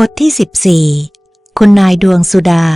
บทที่สิบสี่คุณนายดวงสุดา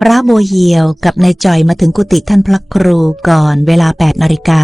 พระโบเหียวกับนายจอยมาถึงกุฏิท่านพระครูก่อนเวลาแปดนาฬิกา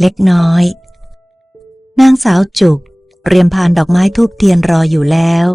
เล็กน้อย นางสาวจุกเตรียมพานดอกไม้ทูบเทียนรออยู่แล้ว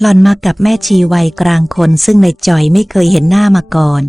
หล่อนมากับแม่ชีวัยกลางคนซึ่งนายจอยไม่เคยเห็นหน้ามาก่อน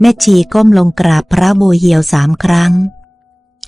แม่ชีก้มลงกราบพระโบเหียวสามครั้ง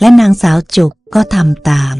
และนางสาวจุกก็ทำตาม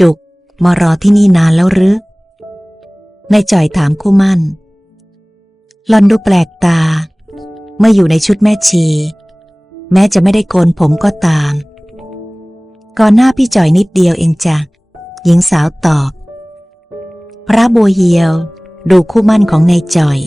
จุกมารอที่นี่นานแล้วหรือนายจ่อยถามคู่มั่นหลอนดูแปลกตา เมื่ออยู่ในชุดแม่ชี แม้จะไม่ได้โกนผมก็ตาม ก่อนหน้าพี่จ่อยนิดเดียวเองจ้ะหญิงสาวตอบ พระบัวเหียว ดูคู่มั่นของนายจ่อย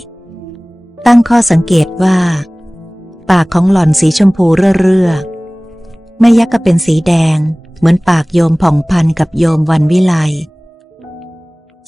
ตั้งข้อสังเกตว่า ปากของหล่อนสีชมพูเรื่อๆแม่ยักษ์ก็เป็นสีแดง เหมือนปากโยมผ่องพันกับโยมวันวิไล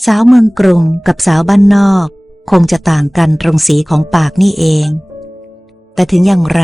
สาวเมืองกรุงกับสาวบ้านนอก คงจะต่างกันตรงสีของปากนี่เอง แต่ถึงอย่างไร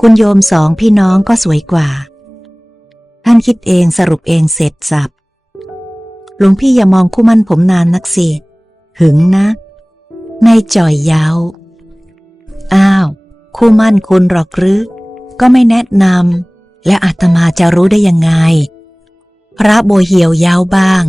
คุณโยมสองพี่น้องก็สวยกว่า ท่านคิดเองสรุปเองเสร็จสับหลวงพี่อย่ามองคู่มั่นผมนานนักสิ หึงนะ ในจ่อยย้าอ้าว คู่มั่นคุณหรอกหรือก็ไม่แนะนำ และอาตมาจะรู้ได้ยังไง พระโบเหียวยาวบ้าง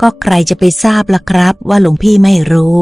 ก็ใครจะไปทราบล่ะครับว่าหลวงพี่ไม่รู้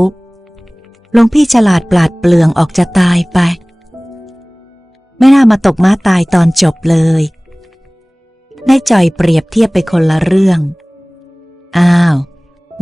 หลวงพี่ฉลาดปราดเปลืองออกจะตายไป ไม่น่ามาตกม้าตายตอนจบเลยนายจอยเปรียบเทียบไปคนละเรื่อง อ้าว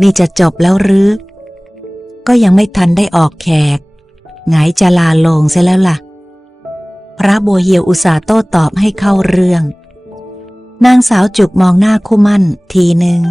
นี่จะจบแล้วหรือ ก็ยังไม่ทันได้ออกแขก หงายจะลาลงเสียแล้วล่ะ พระบัวเหียวอุตส่าห์โต้ตอบให้เข้าเรื่อง นางสาวจุกมองหน้าคู่มั่นทีหนึ่ง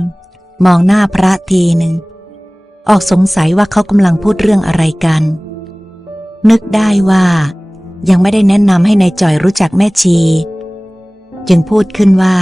มองหน้าพระทีหนึ่ง ออกสงสัยว่าเขากำลังพูดเรื่องอะไรกัน นึกได้ว่า ยังไม่ได้แนะนำให้ในายจอยรู้จักแม่ชี จึงพูดขึ้นว่า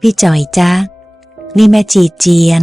พี่จอยจ้านี่แม่ชีเจียน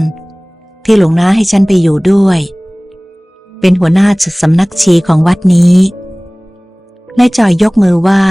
ที่หลวงน้าให้ฉันไปอยู่ด้วย เป็นหัวหน้าสำนักชีของวัดนี้ นายจอยยกมือไหว้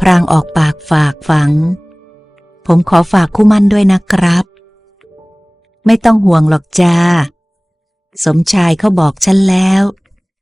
พรางออกปากฝากฝัง ผมขอฝากคู่มั่นด้วยนะครับ ไม่ต้องห่วงหรอกจ้า สมชายเขาบอกฉันแล้ว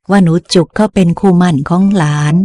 ว่าหนูจุกเขาเป็นคู่มั่นของหลาน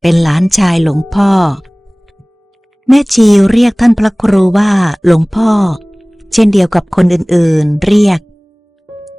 เป็นหลานชายหลวงพ่อ แม่ชีเรียกท่านพระครูว่าหลวงพ่อ เช่นเดียวกับคนอื่นๆ เรียก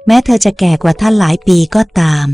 แม้เธอจะแก่กว่าท่านหลายปีก็ตาม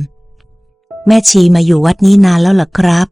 แม่ชีมาอยู่วัดนี้นานแล้วหรอครับ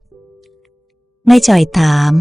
นายจ่อยถาม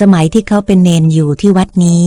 สมัยที่เขาเป็นเนนอยู่ที่วัดนี้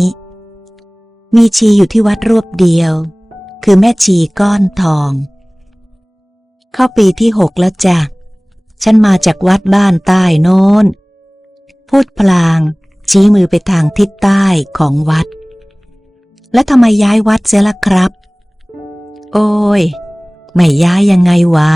มีชีอยู่ที่วัดรวบเดียว คือแม่ชีก้อนทอง เข้าปีที่หกแล้วจ้ะ ฉันมาจากวัดบ้านใต้โน้น พูดพลาง ชี้มือไปทางทิศใต้ของวัด และทำไมย้ายวัดเสียล่ะครับ โอ้ย ไม่ย้ายยังไงไว้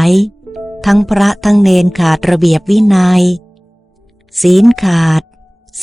ทั้งพระทั้งเนนขาดระเบียบวินัย ศีลขาด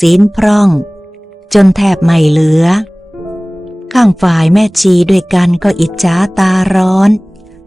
ศีลพร่อง จนแทบไม่เหลือ ข้างฝ่ายแม่ชีด้วยกันก็อิจฉาตาร้อน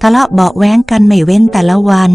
ทะเลาะเบาแว้งกันไม่เว้นแต่ละวัน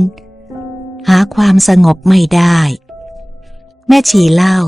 หาความสงบไม่ได้ แม่ชีเล่า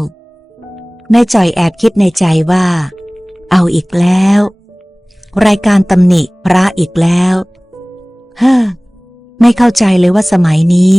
ในจ่อยแอบคิดในใจว่า เอาอีกแล้ว รายการตำหนิพระอีกแล้ว เฮ้อ ไม่เข้าใจเลยว่าสมัยนี้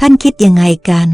ท่านคิดยังไงกัน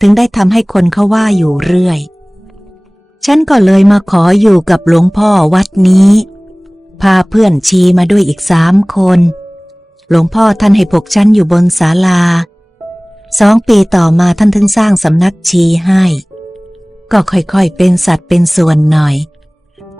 ถึงได้ทำให้คนเขาว่าอยู่เรื่อย ฉันก็เลยมาขออยู่กับหลวงพ่อวัดนี้ พาเพื่อนชีมาด้วยอีกสามคน หลวงพ่อท่านให้พวกฉันอยู่บนศาลาสองปีต่อมาท่านถึงสร้างสำนักชีให้ ก็ค่อยๆเป็นสัตว์เป็นส่วนหน่อย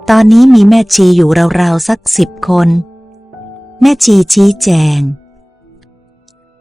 ตอนนี้มีแม่ชีอยู่ราวๆสักสิบคน แม่ชีชี้แจง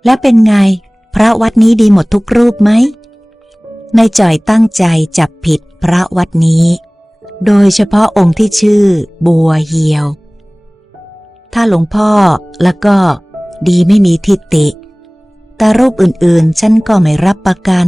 และเป็นไง พระวัดนี้ดีหมดทุกรูปไหมนายจ่อยตั้งใจจับผิดพระวัดนี้ โดยเฉพาะองค์ที่ชื่อ บัวเหียว ถ้าหลวงพ่อแล้วก็ดีไม่มีทิฏฐิแต่รูปอื่นๆ ฉันก็ไม่รับประกัน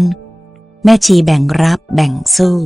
แม่ชีแบ่งรับแบ่งสู้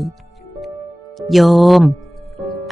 โยม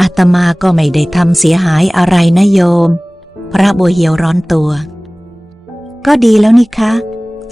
อาตมาก็ไม่ได้ทำเสียหายอะไรนะโยม พระบัวเหียวร้อนตัว ก็ดีแล้วนี่คะ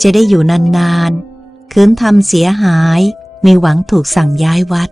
จะได้อยู่นานๆ คืนทำเสียหาย มีหวังถูกสั่งย้ายวัด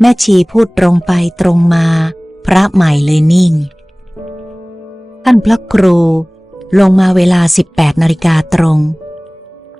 แม่ชีพูดตรงไปตรงมา พระใหม่เลยนิ่ง ท่านพระครู ลงมาเวลา 18นาฬิกาตรง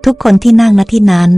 ทุกคนที่นั่งณที่นั้น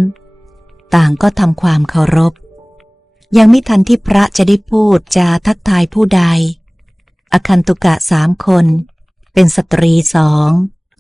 ต่างก็ทำความเคารพ ยังไม่ทันที่พระจะได้พูดจะทักทายผู้ใด อคันตุกะสามคนเป็นสตรีสอง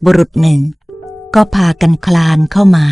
บุรุษหนึ่ง ก็พากันคลานเข้ามา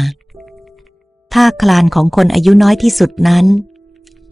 ท่าคลานของคนอายุน้อยที่สุดนั้น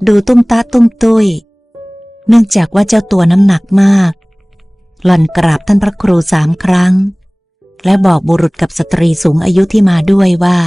ดูตุ้มตาตุ้มตุ้ย เนื่องจากว่าเจ้าตัวน้ำหนักมาก หล่อนกราบท่านพระครูสามครั้ง และบอกบุรุษกับสตรีสูงอายุที่มาด้วยว่า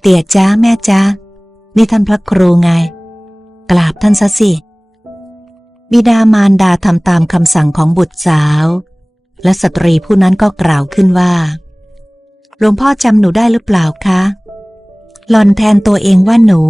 เตี่ยจ้าแม่จ้านี่ท่านพระครูไง กราบท่านซะสิ บิดามารดาทำตามคำสั่งของบุตรสาว และสตรีผู้นั้นก็กล่าวขึ้นว่า หลวงพ่อจำหนูได้หรือเปล่าคะหลอนแทนตัวเองว่าหนู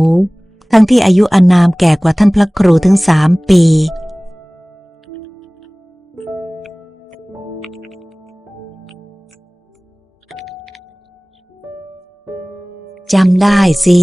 ทั้งที่อายุอานามแก่กว่าท่านพระครูถึงสามปี จำได้สิ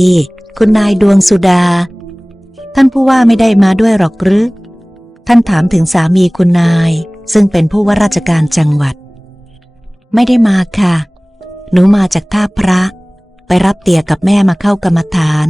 คุณนายดวงสุดา ท่านผู้ว่าไม่ได้มาด้วยหรอกหรือ ท่านถามถึงสามีคุณนาย ซึ่งเป็นผู้ว่าราชการจังหวัด ไม่ได้มาค่ะ หนูมาจากท่าพระ ไปรับเตี่ยกับแม่มาเข้ากรรมฐาน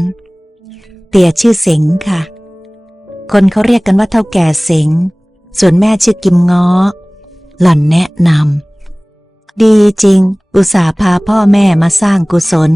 เตี่ยชื่อเสงค่ะ คนเขาเรียกกันว่าเท่าแก่เสงส่วนแม่ชื่อกิมง้อ หล่อนแนะนำดีจริง อุตส่าห์พาพ่อแม่มาสร้างกุศล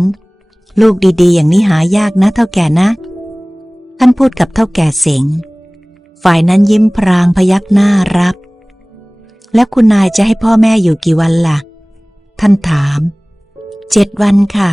ลูกดีๆ อย่างนี้หายากนะเท่าแก่นะ ท่านพูดกับเท่าแก่เสงฝ่ายนั้นยิ้มพรางพยักหน้ารับ แล้วคุณนายจะให้พ่อแม่อยู่กี่วันล่ะ ท่านถาม เจ็ดวันค่ะ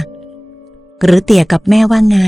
หรือเตี่ยกับแม่ว่าไง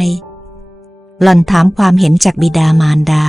หล่อนถามความเห็นจากบิดามารดา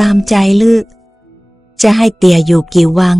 ตามใจลึกจะให้เตี่ยอยู่กี่วัง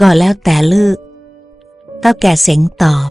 ก็แล้วแต่ลึกเท่าแก่เสงตอบ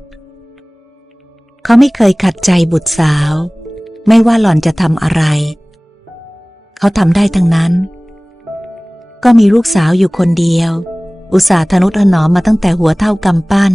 เขาไม่เคยขัดใจบุตรสาว ไม่ว่าหล่อนจะทำอะไร เขาทำได้ทั้งนั้น ก็มีลูกสาวอยู่คนเดียว อุตส่าห์ทนุถนอมมาตั้งแต่หัวเท่ากำปั้น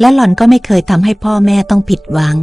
และหล่อนก็ไม่เคยทำให้พ่อแม่ต้องผิดหวัง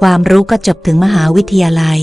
ความรู้ก็จบถึงมหาวิทยาลัย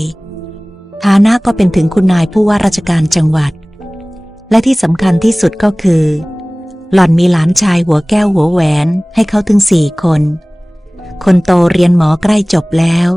ฐานะก็เป็นถึงคุณนายผู้ว่าราชการจังหวัด และที่สำคัญที่สุดก็คือ หล่อนมีหลานชายหัวแก้วหัวแหวนให้เขาถึงสี่คน คนโตเรียนหมอใกล้จบแล้ว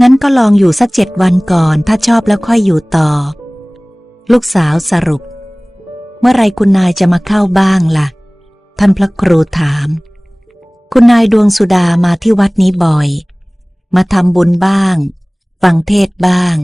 งั้นก็ลองอยู่สักเจ็ดวันก่อน ถ้าชอบแล้วค่อยอยู่ต่อ ลูกสาวสรุป เมื่อไรคุณนายจะมาเข้าบ้างล่ะ ท่านพระครูถาม คุณนายดวงสุดามาที่วัดนี้บ่อย มาทำบุญบ้าง ฟังเทศบ้าง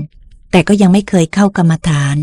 แต่ก็ยังไม่เคยเข้ากรรมฐาน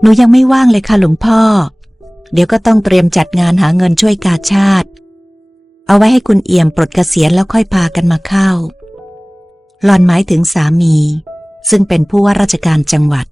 หนูยังไม่ว่างเลยค่ะหลวงพ่อ เดี๋ยวก็ต้องเตรียมจัดงานหาเงินช่วยกาชาติ เอาไว้ให้คุณเอี่ยมปลดเกษียณแล้วค่อยพากันมาเข้าหลอนหมายถึงสามี ซึ่งเป็นผู้ว่าราชการจังหวัด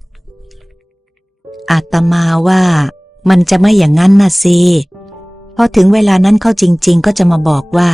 อาตมาว่ามันจะไม่อย่างนั้นนะสิพอถึงเวลานั้นเข้าจริง ๆ ก็จะมาบอกว่า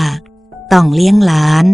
ต้องเลี้ยงหลาน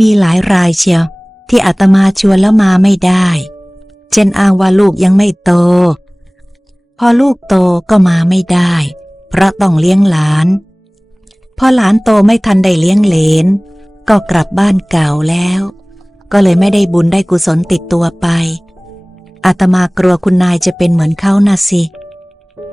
มีหลายรายเชียว ที่อาตมาชวนแล้วมาไม่ได้ เช่นอ้างว่าลูกยังไม่โต พอลูกโตก็มาไม่ได้ เพราะต้องเลี้ยงหลาน พอหลานโตไม่ทันได้เลี้ยงเหลน ก็กลับบ้านเก่าแล้ว ก็เลยไม่ได้บุญได้กุศลติดตัวไป อาตมากลัวคุณนายจะเป็นเหมือนเขานะสิ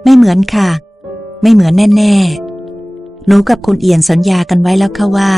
ไม่เหมือนค่ะ ไม่เหมือนแน่ ๆ หนูกับคุณเอียนสัญญากันไว้แล้วค่ะว่า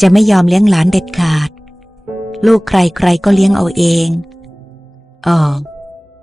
จะไม่ยอมเลี้ยงหลานเด็ดขาด ลูกใครใครก็เลี้ยงเอาเองอ๋อ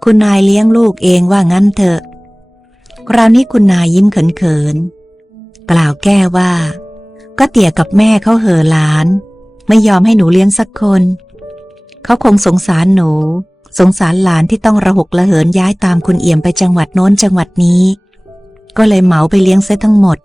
คุณนายเลี้ยงลูกเองว่างั้นเถอะ คราวนี้คุณนายยิ้มเขินๆ กล่าวแก้ว่า ก็เตี่ยกับแม่เขาเห่อหลาน ไม่ยอมให้หนูเลี้ยงสักคน เขาคงสงสารหนู สงสารหลานที่ต้องระหกระเหินย้ายตามคุณเอี่ยมไปจังหวัดโน้นจังหวัดนี้ ก็เลยเหมาไปเลี้ยงเสียทั้งหมด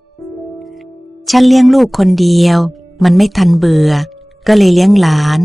ฉันเลี้ยงลูกคนเดียว มันไม่ทันเบื่อ ก็เลยเลี้ยงหลาน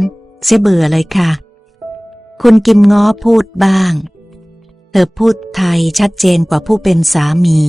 เสียเบื่อเลยค่ะ คุณกิมง้อพูดบ้าง เธอพูดไทยชัดเจนกว่าผู้เป็นสามี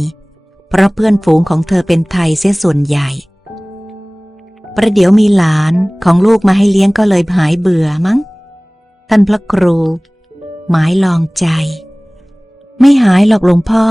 เพราะเพื่อนฝูงของเธอเป็นไทยเสียส่วนใหญ่ประเดี๋ยวมีหลานของลูกมาให้เลี้ยงก็เลยหายเบื่อมั้ง ท่านพระครู หมายลองใจ ไม่หายหรอกหลวงพ่อ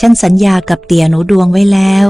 ฉันสัญญากับเตี่ยหนูดวงไว้แล้ว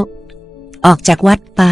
ออกจากวัดไป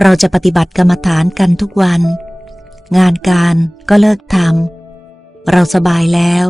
เราจะปฏิบัติกรรมฐานกันทุกวัน งานการก็เลิกทำเราสบายแล้ว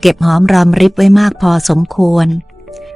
เก็บหอมรอมริบไว้มากพอสมควร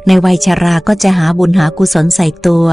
ในวัยชราก็จะหาบุญหากุศลใส่ตัว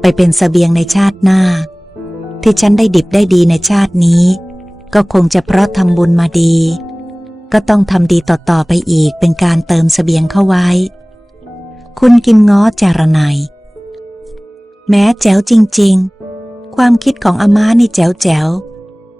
ไปเป็นสเสบียงในชาติหน้า ที่ฉันได้ดิบได้ดีในชาตินี้ ก็คงจะเพราะทำบุญมาดี ก็ต้องทำดีต่อๆไปอีกเป็นการเติมเสบียงเข้าไว้ คุณกิมง้อจารนัยแม้แจ๋วจริง ๆ ความคิดของอาม่านี่แจ๋วแจ๋ว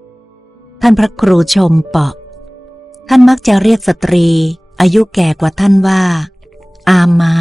ๆท่านพระครูชมเปาะ ท่านมักจะเรียกสตรี อายุแก่กว่าท่านว่า อาม้า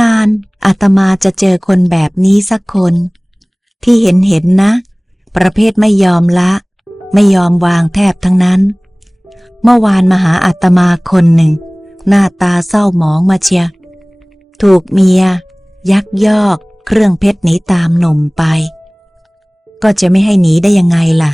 นานๆอาตมาจะเจอคนแบบนี้สักคน ที่เห็นเห็นนะ ประเภทไม่ยอมละ ไม่ยอมวางแทบทั้งนั้น เมื่อวานมาหาอาตมาคนหนึ่ง หน้าตาเศร้าหมองมาเชีย ถูกเมีย ยักยอก เครื่องเพชรหนีตามหนุ่มไป ก็จะไม่ให้หนีได้ยังไงล่ะ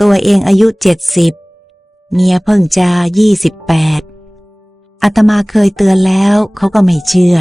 ตัวเองอายุเจ็ดสิบเมียเพิ่งจะยี่สิบแปดอาตมาเคยเตือนแล้วเขาก็ไม่เชื่อ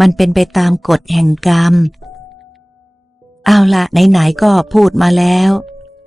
มันเป็นไปตามกฎแห่งกรรม เอาละไหนๆก็พูดมาแล้ว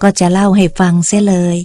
ก็จะเล่าให้ฟังเสียเลย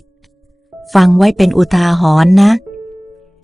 ฟังไว้เป็นอุทาหรณ์นะ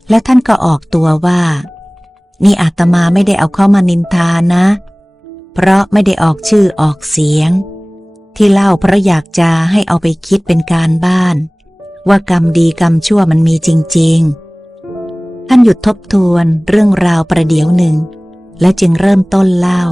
และท่านก็ออกตัวว่า นี่อาตมาไม่ได้เอาเข้ามานินทานะ เพราะไม่ได้ออกชื่อออกเสียง ที่เล่าเพราะอยากจะให้เอาไปคิดเป็นการบ้าน ว่ากรรมดีกรรมชั่วมันมีจริง ๆ ท่านหยุดทบทวนเรื่องราวประเดี๋ยวหนึ่ง และจึงเริ่มต้นเล่า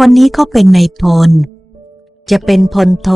คนนี้เขาเป็นในพล จะเป็นพลโท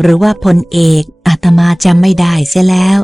หรือว่าพลเอกอาตมาจำไม่ได้เสียแล้ว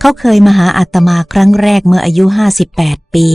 เขาเคยมาหาอาตมาครั้งแรกเมื่ออายุ58ปี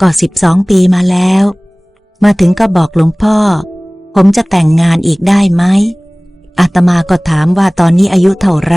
ก็12ปีมาแล้ว มาถึงก็บอกหลวงพ่อ ผมจะแต่งงานอีกได้ไหมอาตมาก็ถามว่าตอนนี้อายุเท่าไร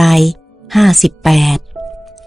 58แปด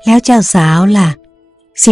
แล้วเจ้าสาวล่ะ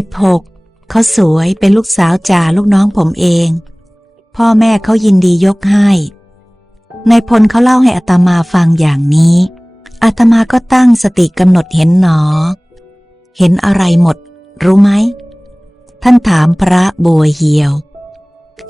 16เขาสวยเป็นลูกสาวจ่าลูกน้องผมเอง พ่อแม่เขายินดียกให้นายพลเขาเล่าให้อาตมาฟังอย่างนี้อาตมาก็ตั้งสติกำหนดเห็นหนอ เห็นอะไรหมด รู้ไหม ท่านถามพระโบัวเหียว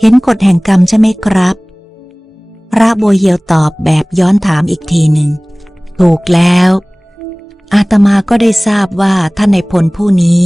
เห็นกฎแห่งกรรมใช่ไหมครับ พระโบัวเหียวตอบแบบย้อนถามอีกทีหนึ่ง ถูกแล้ว อาตมาก็ได้ทราบว่าท่านในพลผู้นี้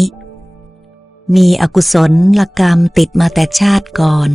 มีอกุศลลกรรมติดมาแต่ชาติก่อน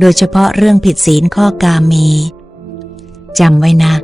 โดยเฉพาะเรื่องผิดศีลข้อกาเมจำไว้นะ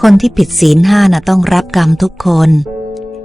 คนที่ผิดศีลห้าน่ะต้องรับกรรมทุกคน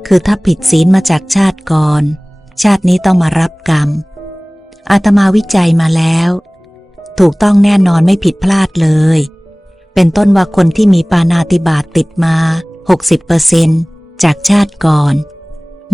คือถ้าผิดศีลมาจากชาติก่อน ชาตินี้ต้องมารับกรรม อาตมาวิจัยมาแล้ว ถูกต้องแน่นอนไม่ผิดพลาดเลย เป็นต้นว่าคนที่มีปานาติบาตติดมา 60%จากชาติก่อน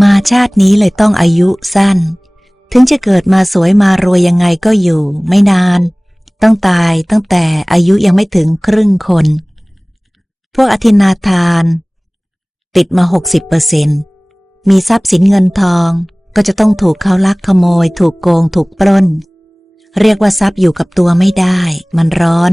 มาชาตินี้เลยต้องอายุสั้น ถึงจะเกิดมาสวยมารวยยังไงก็อยู่ ไม่นาน ต้องตายตั้งแต่อายุยังไม่ถึงครึ่งคน พวกอธินาทาน ติดมา 60%มีทรัพย์สินเงินทองก็จะต้องถูกเขาลักขโมย ถูกโกง ถูกปล้น เรียกว่าทรัพย์อยู่กับตัวไม่ได้ มันร้อน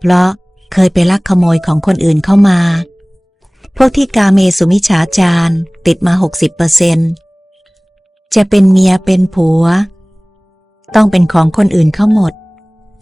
เพราะเคยไปลักขโมยของคนอื่นเข้ามา พวกที่กาเมสุมิฉาจารติดมา 60%จะเป็นเมียเป็นผัว ต้องเป็นของคนอื่นเข้าหมด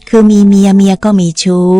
คือมีเมียเมียก็มีชู้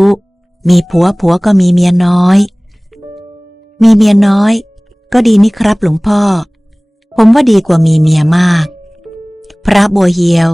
มีผัวผัวก็มีเมียน้อย มีเมียน้อย ก็ดีนี่ครับหลวงพ่อ ผมว่าดีกว่ามีเมียมาก พระบัวเฮียว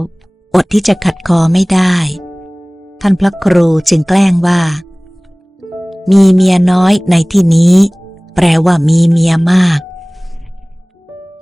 อดที่จะขัดคอไม่ได้ ท่านพระครูจึงแกล้งว่า มีเมียน้อยในที่นี้ แปลว่ามีเมียมาก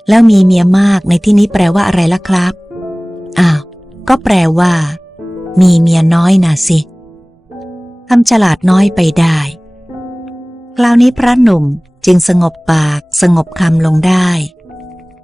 แล้วมีเมียมากในที่นี้แปลว่าอะไรล่ะครับอ้าวก็แปลว่า มีเมียน้อยน่ะสิทำฉลาดน้อยไปได้ คราวนี้พระหนุ่มจึงสงบปากสงบคำลงได้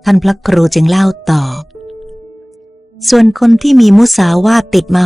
ท่านพระครูจึงเล่าต่อ ส่วนคนที่มีมุสาวาทติดมา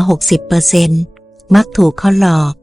60%มักถูกเขาหลอก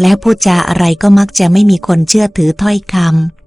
แล้วพูดจาอะไรก็มักจะไม่มีคนเชื่อถือถ้อยค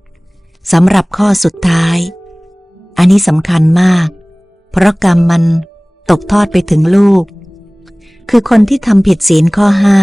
ำสำหรับข้อสุดท้าย อันนี้สำคัญมาก เพราะกรรมมันตกทอดไปถึงลูก คือคนที่ทำผิดศีลข้อห้า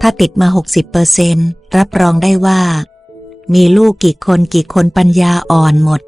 ถ้าติดมา 60%รับรองได้ว่า มีลูกกี่คนกี่คนปัญญาอ่อนหมด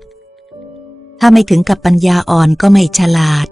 ถ้าไม่ถึงกับปัญญาอ่อนก็ไม่ฉลาด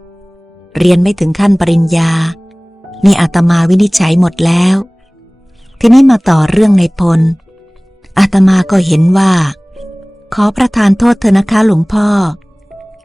เรียนไม่ถึงขั้นปริญญา นี่อาตมาวินิจฉัยหมดแล้ว ทีนี้มาต่อเรื่องในพล อาตมาก็เห็นว่า ขอประทานโทษเธอนะคะหลวงพ่อ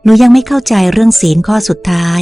หนูยังไม่เข้าใจเรื่องศีลข้อสุดท้าย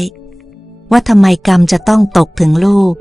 ว่าทำไมกรรมจะต้องตกถึงลูก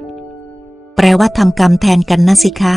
แปลว่าทำกรรมแทนกันนะสิคะ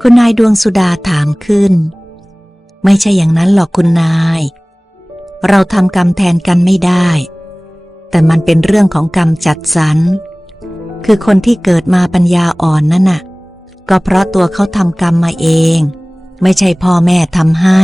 คุณนายดวงสุดาถามขึ้น ไม่ใช่อย่างนั้นหรอกคุณนาย เราทำกรรมแทนกันไม่ได้ แต่มันเป็นเรื่องของกรรมจัดสรร คือคนที่เกิดมาปัญญาอ่อนนั่นน่ะ ก็เพราะตัวเขาทำกรรมมาเอง ไม่ใช่พ่อแม่ทำให้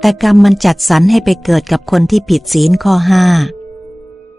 แต่กรรมมันจัดสรรให้ไปเกิดกับคนที่ผิดศีลข้อห้า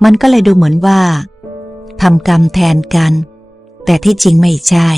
มันก็เลยดูเหมือนว่าทำกรรมแทนกัน แต่ที่จริงไม่ใช่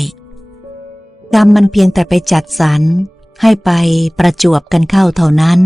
กรรมมันเพียงแต่ไปจัดสรรให้ไปประจวบกันเข้าเท่านั้น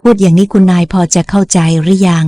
พูดอย่างนี้คุณนายพอจะเข้าใจหรือยัง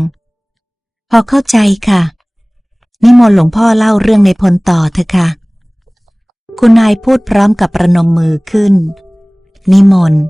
พอเข้าใจค่ะ นิมนต์หลวงพ่อเล่าเรื่องในพลต่อเถอะค่ะ คุณนายพูดพร้อมกับประนมมือขึ้น นิมนต์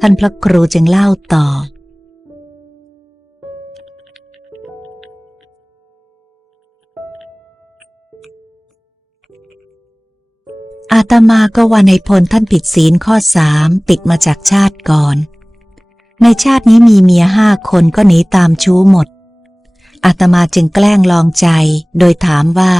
ท่านพระครูจึงเล่าต่อ ตมาก็ว่าในพลท่านผิดศีลข้อสามติดมาจากชาติก่อน ในชาตินี้มีเมียห้าคนก็หนีตามชู้หมด อาตมาจึงแกล้งลองใจโดยถามว่า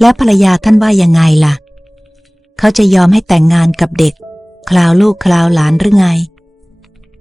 แล้วภรรยาท่านว่ายังไงล่ะ เขาจะยอมให้แต่งงานกับเด็กคราวลูกคราวหลานหรือไง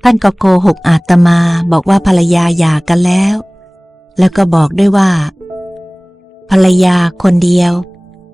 ท่านก็โกหกอาตมาบอกว่าภรรยาหย่ากันแล้ว แล้วก็บอกด้วยว่า ภรรยาคนเดียว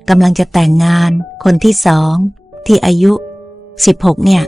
กำลังจะแต่งงาน คนที่สอง ที่อายุสิบหกเนี่ย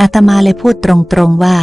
อาตมาเลยพูดตรงๆว่า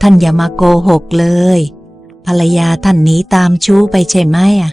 ท่านอย่ามาโกหกเลย ภรรยาท่านหนีตามชู้ไปใช่ไหมอะ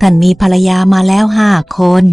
ท่านมีภรรยามาแล้วห้าคน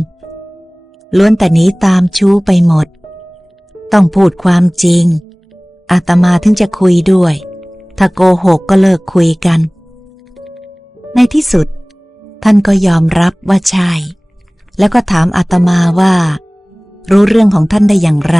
ล้วนแต่หนีตามชู้ไปหมด ต้องพูดความจริง อาตมาถึงจะคุยด้วย ถ้าโกหกก็เลิกคุยกัน ในที่สุด ท่านก็ยอมรับว่าใช่ แล้วก็ถามอาตมาว่า รู้เรื่องของท่านได้อย่างไร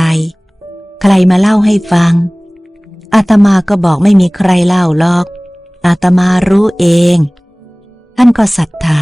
ใครมาเล่าให้ฟัง อาตมาก็บอกไม่มีใครเล่าหรอก อาตมารู้เอง ท่านก็ศรัทธา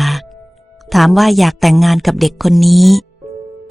ถามว่าอยากแต่งงานกับเด็กคนนี้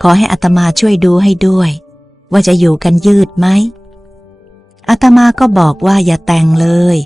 ขอให้อาตมาช่วยดูให้ด้วย ว่าจะอยู่กันยืดไหมอาตมาก็บอกว่าอย่าแต่งเลย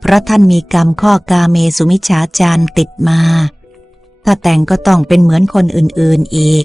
เพราะท่านมีกรรมข้อกาเมสุมิจฉาจารติดมา ถ้าแต่งก็ต้องเป็นเหมือนคนอื่นๆอีก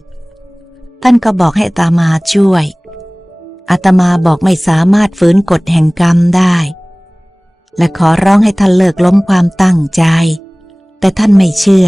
ท่านก็บอกให้อาตมาช่วย อาตมาบอกไม่สามารถฝืนกฎแห่งกรรมได้ และขอร้องให้ท่านเลิกล้มความตั้งใจ แต่ท่านไม่เชื่อ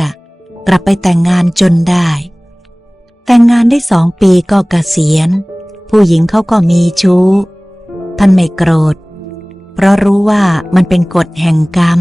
กลับไปแต่งงานจนได้ แต่งงานได้สองปีก็เกษียณ ผู้หญิงเขาก็มีชู้ ท่านไม่โกรธ เพราะรู้ว่ามันเป็นกฎแห่งกรรม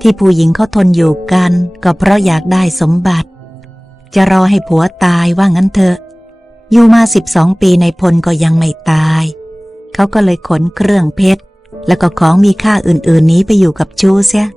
ที่ผู้หญิงเขาทนอยู่กัน ก็เพราะอยากได้สมบัติ จะรอให้ผัวตายว่างั้นเถอะ อยู่มาสิบสองปีในพลก็ยังไม่ตาย เขาก็เลยขนเครื่องเพชร แล้วก็ของมีค่าอื่นๆนี้ไปอยู่กับชู้เสีย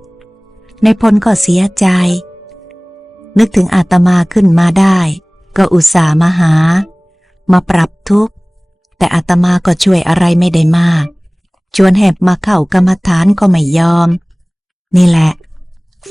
ในพลก็เสียใจ นึกถึงอาตมาขึ้นมาได้ ก็อุตส่าห์มาหา มาปรับทุกข์ แต่อาตมาก็ช่วยอะไรไม่ได้มาก ชวนแหบมาเข้ากรรมฐานก็ไม่ยอม นี่แหละ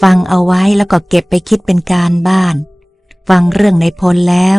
ฟังเอาไว้แล้วก็เก็บไปคิดเป็นการบ้าน ฟังเรื่องในพลแล้ว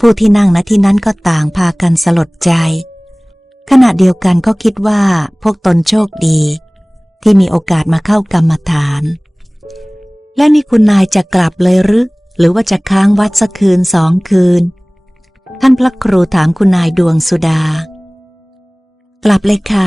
ผู้ที่นั่งณที่นั้นก็ต่างพากันสลดใจ ขณะเดียวกันก็คิดว่าพวกตนโชคดี ที่มีโอกาสมาเข้ากรรมฐาน และนี่คุณนายจะกลับเลยหรือหรือว่าจะค้างวัดสักคืนสองคืน ท่านพระครูถามคุณนายดวงสุดา กลับเลยค่ะ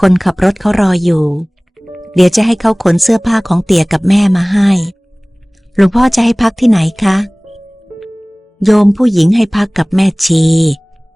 คนขับรถเขารออยู่ เดี๋ยวจะให้เขาขนเสื้อผ้าของเตี่ยกับแม่มาให้ หลวงพ่อจะให้พักที่ไหนคะ โยมผู้หญิงให้พักกับแม่ชี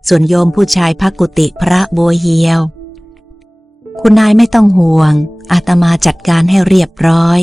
ส่วนโยมผู้ชายพักกุฏิพระบัวเฮียว คุณนายไม่ต้องห่วง อาตมาจัดการให้เรียบร้อย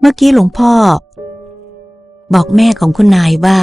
เมื่อกี้หลวงพ่อ บอกแม่ของคุณนายว่า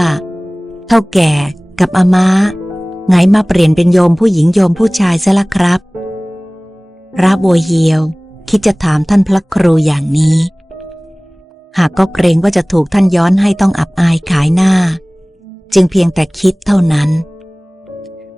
เท่าแก่กับอาม้าไงมาเปลี่ยนเป็นโยมผู้หญิงโยมผู้ชายซะละครับพระบัวเฮียว คิดจะถามท่านพระครูอย่างนี้ หากก็เกรงว่าจะถูกท่านย้อนให้ต้องอับอายขายหน้า จึงเพียงแต่คิดเท่านั้น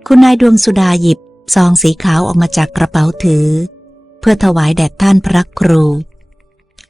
คุณนายดวงสุดาหยิบซองสีขาวออกมาจากกระเป๋าถือ เพื่อถวายแด่ท่านพระครู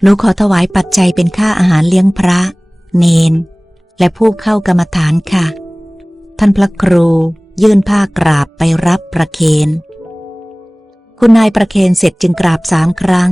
หนูขอถวายปัจจัยเป็นค่าอาหารเลี้ยงพระ เนน และผู้เข้ากรรมฐานค่ะ ท่านพระครูยื่นผ้ากราบไปรับประเคน คุณนายประเคนเสร็จจึงกราบสามครั้ง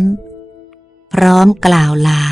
พร้อมกล่าวลา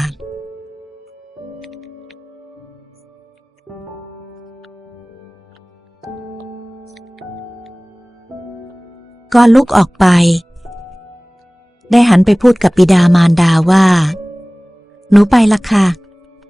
ก่อนลุกออกไป ได้หันไปพูดกับบิดามารดาว่า หนูไปละค่ะ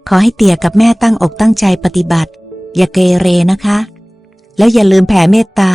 ขอให้เตี่ยกับแม่ตั้งอกตั้งใจปฏิบัติ อย่าเกเรนะคะ แล้วอย่าลืมแผ่เมตตา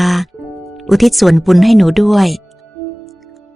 อุทิศส่วนบุญให้หนูด้วย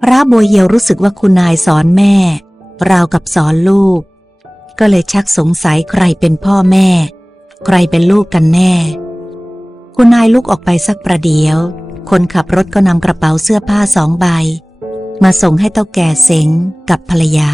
พระบัวเยียวรู้สึกว่าคุณนายสอนแม่ ราวกับสอนลูก ก็เลยชักสงสัยใครเป็นพ่อแม่ ใครเป็นลูกกันแน่ คุณนายลุกออกไปสักประเดี๋ยว คนขับรถก็นำกระเป๋าเสื้อผ้าสองใบ มาส่งให้เต้าแก่เสงกับภรรยา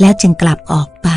แล้วจึงกลับออกไป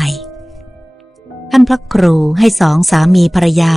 ท่านพระครูให้สองสามีภรรยา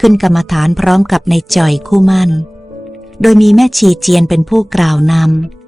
ขึ้นกรรมฐานพร้อมกับในจ่อยคู่มั่น โดยมีแม่ชีเจียนเป็นผู้กล่าวนำ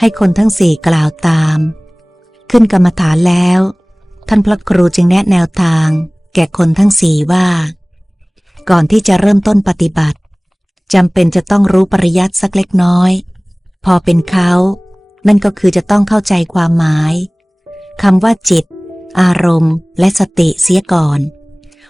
ให้คนทั้งสี่กล่าวตาม ขึ้นกรรมฐานแล้ว ท่านพระครูจึงแนะแนวทาง แก่คนทั้งสี่ว่า ก่อนที่จะเริ่มต้นปฏิบัติจำเป็นจะต้องรู้ปริยัติสักเล็กน้อย พอเป็นเขา นั่นก็คือจะต้องเข้าใจความหมายคำว่าจิต อารมณ์ และสติเสียก่อน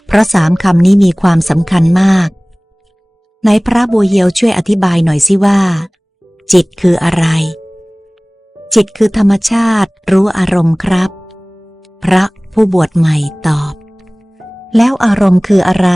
เพราะสามคำนี้มีความสำคัญมากไหนพระบัวเยียวช่วยอธิบายหน่อยสิว่า จิตคืออะไร จิตคือธรรมชาติรู้อารมณ์ครับ พระผู้บวชใหม่ตอบ แล้วอารมณ์คืออะไร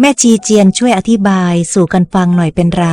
แม่ชีเจียนช่วยอธิบายสู่กันฟังหน่อยเป็นไร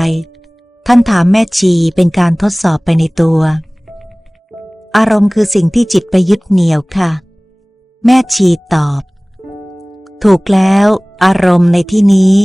ท่านถามแม่ชีเป็นการทดสอบไปในตัว อารมณ์คือสิ่งที่จิตไปยึดเหนี่ยวค่ะ แม่ชีตอบ ถูกแล้วอารมณ์ในที่นี้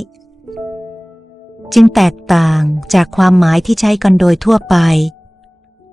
จึงแตกต่างจากความหมายที่ใช้กันโดยทั่วไป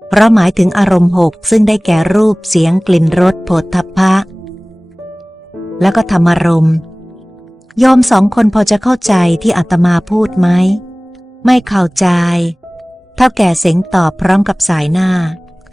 เพราะหมายถึงอารมณ์หกซึ่งได้แก่รูปเสียงกลิ่นรสโผฏฐัพพะ แล้วก็ธรรมารมณ์โยมสองคนพอจะเข้าใจที่อาตมาพูดไหม ไม่เข้าใจเท่าแก่เสงตอบพร้อมกับสายหน้า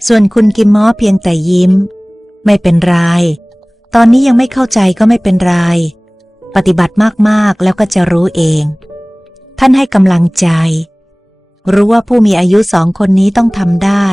ส่วนคุณกิมม้อเพียงแต่ยิ้ม ไม่เป็นไร ตอนนี้ยังไม่เข้าใจก็ไม่เป็นไร ปฏิบัติมากๆแล้วก็จะรู้เอง ท่านให้กำลังใจ รู้ว่าผู้มีอายุสองคนนี้ต้องทำได้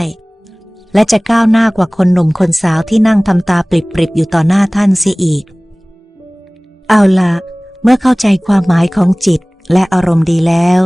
และจะก้าวหน้ากว่าคนหนุ่มคนสาวที่นั่งทำตาปริบๆอยู่ต่อหน้าท่านเสียอีก เอาละเมื่อเข้าใจความหมายของจิตและอารมณ์ดีแล้ว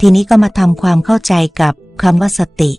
ทีนี้ก็มาทำความเข้าใจกับคำว่าสติ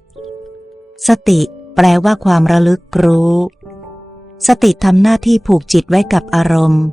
สติแปลว่าความระลึกรู้ สติทำหน้าที่ผูกจิตไว้กับอารมณ์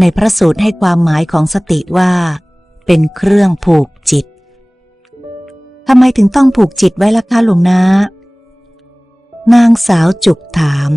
ในพระสูตรให้ความหมายของสติว่า เป็นเครื่องผูกจิต ทำไมถึงต้องผูกจิตไว้ล่ะคะหลวงนานางสาวจุกถาม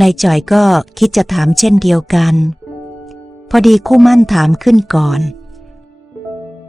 นายจ่อยก็คิดจะถามเช่นเดียวกัน พอดีคู่มั่นถามขึ้นก่อน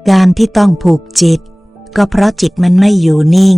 การที่ต้องผูกจิต ก็เพราะจิตมันไม่อยู่นิ่ง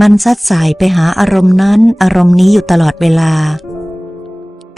มันซัดสายไปหาอารมณ์นั้นอารมณ์นี้อยู่ตลอดเวลา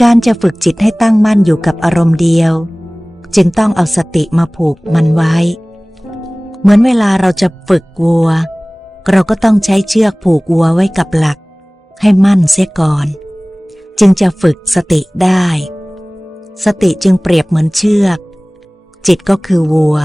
การจะฝึกจิตให้ตั้งมั่นอยู่กับอารมณ์เดียว จึงต้องเอาสติมาผูกมันไว้ เหมือนเวลาเราจะฝึกวัว เราก็ต้องใช้เชือกผูกวัวไว้กับหลัก ให้มั่นเสียก่อน จึงจะฝึกสติได้ สติจึงเปรียบเหมือนเชือก จิตก็คือวัว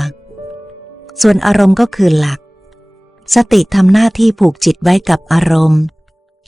ส่วนอารมณ์ก็คือหลัก สติทำหน้าที่ผูกจิตไว้กับอารมณ์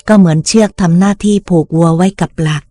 ก็เหมือนเชือกทำหน้าที่ผูกวัวไว้กับหลัก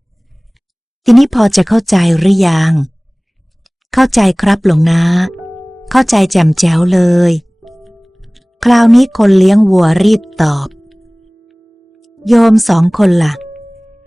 ทีนี้พอจะเข้าใจหรือยัง เข้าใจครับหลวงนา เข้าใจแจ่มแจ๋วเลย คราวนี้คนเลี้ยงวัวรีบตอบ โยมสองคนละ่ะ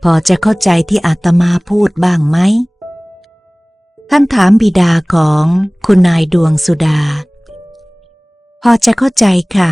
พอจะเข้าใจที่อาตมาพูดบ้างไหม ท่านถามบิดาของคุณนายดวงสุดา พอจะเข้าใจค่ะ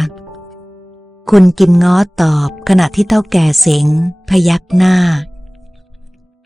คุณกินง้อตอบขณะที่เท่าแก่เสงพยักหน้า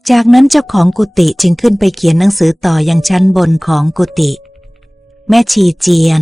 จากนั้นเจ้าของกุฏิจึงขึ้นไปเขียนหนังสือต่อยังชั้นบนของกุฏิ แม่ชีเจียน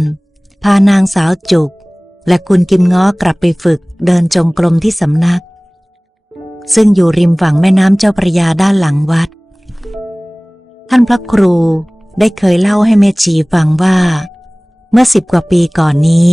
พานางสาวจุก และคุณกิมง้อกลับไปฝึกเดินจงกรมที่สำนัก ซึ่งอยู่ริมฝั่งแม่น้ำเจ้าพระยาด้านหลังวัด ท่านพระครูได้เคยเล่าให้แม่ชีฟังว่า เมื่อสิบกว่าปีก่อนนี้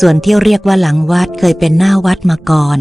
ส่วนที่เรียกว่าหลังวัดเคยเป็นหน้าวัดมาก่อน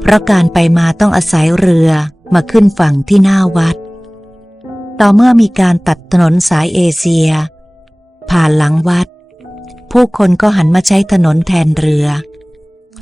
เพราะการไปมาต้องอาศัยเรือมาขึ้นฝั่งที่หน้าวัด ต่อเมื่อมีการตัดถนนสายเอเชีย ผ่านหลังวัด ผู้คนก็หันมาใช้ถนนแทนเรือ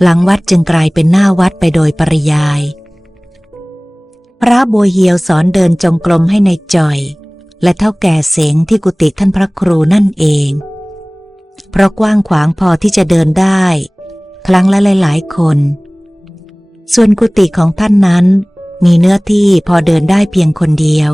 หลังวัดจึงกลายเป็นหน้าวัดไปโดยปริยาย พระบัวเหียวสอนเดินจงกรมให้ในายจอย และเท่าแก่เสงที่กุฏิท่านพระครูนั่นเอง เพราะกว้างขวางพอที่จะเดินได้ ครั้งละหลายๆคน ส่วนกุฏิของท่านนั้น มีเนื้อที่พอเดินได้เพียงคนเดียว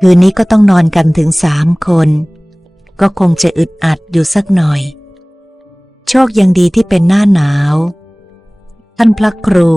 คืนนี้ก็ต้องนอนกันถึงสามคน ก็คงจะอึดอัดอยู่สักหน่อย โชคยังดีที่เป็นหน้าหนาว ท่านพระครู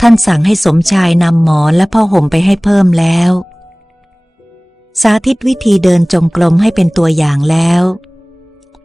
ท่านสั่งให้สมชายนำหมอนและผ้าห่มไปให้เพิ่มแล้ว สาธิตวิธีเดินจงกรมให้เป็นตัวอย่างแล้ว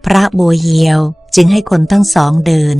พระโบเหียวจึงให้คนทั้งสองเดิน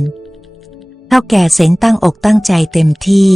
เท่าแก่เสงตั้งอกตั้งใจเต็มที่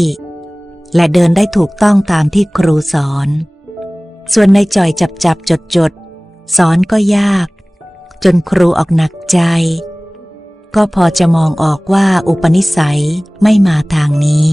และเดินได้ถูกต้องตามที่ครูสอน ส่วนในจ่อยจับจับจดจด สอนก็ยาก จนครูออกหนักใจ ก็พอจะมองออกว่าอุปนิสัยไม่มาทางนี้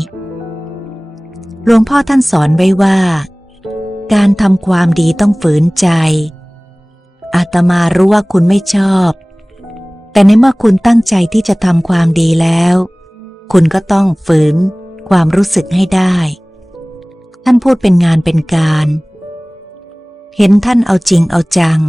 หลวงพ่อท่านสอนไว้ว่า การทำความดีต้องฝืนใจ อาตมารู้ว่าคุณไม่ชอบ แต่ในเมื่อคุณตั้งใจที่จะทำความดีแล้ว คุณก็ต้องฝืนความรู้สึกให้ได้ ท่านพูดเป็นงานเป็นการ เห็นท่านเอาจริงเอาจัง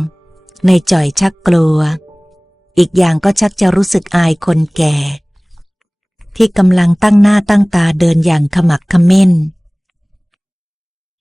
ในจ่อยชักกลัว อีกอย่างก็ชักจะรู้สึกอายคนแก่ ที่กำลังตั้งหน้าตั้งตาเดินอย่างขมักขม้น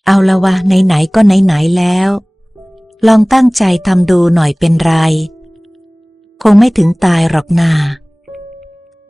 เอาละวะไหนๆก็ไหนๆแล้ว ลองตั้งใจทำดูหน่อยเป็นไร คงไม่ถึงตายหรอกนา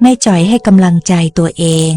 ไม่จ่อยให้กำลังใจตัวเอง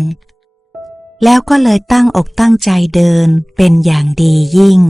แล้วก็เลยตั้งอกตั้งใจเดินเป็นอย่างดียิ่ง